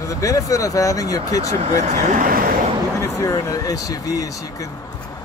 So the benefit of having your kitchen with you, even if you're in an SUV, is you can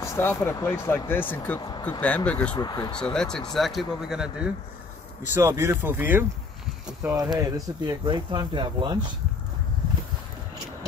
stop at a place like this and cook, cook hamburgers real quick. So that's exactly what we're gonna do. We saw a beautiful view. We thought, hey, this would be a great time to have lunch.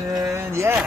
And yeah.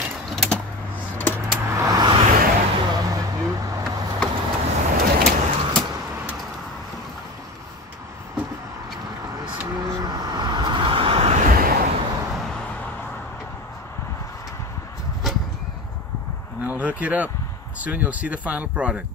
This here. And I'll hook it up. Soon you'll see the final product.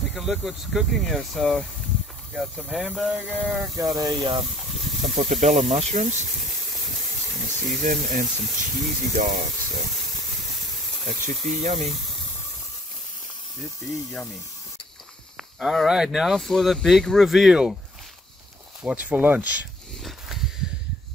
Take a look what's cooking here. So, got some hamburger, got a um, some portobello mushrooms, and season, and some cheesy dogs. So that should be yummy. Should be yummy. All right, now for the big reveal. What's for lunch?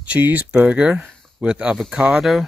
Cheeseburger with avocado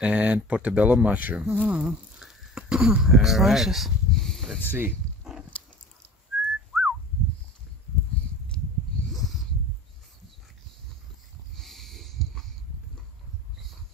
and portobello mushroom. Looks All right, delicious. let's see.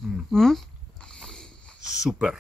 mm-hmm Super.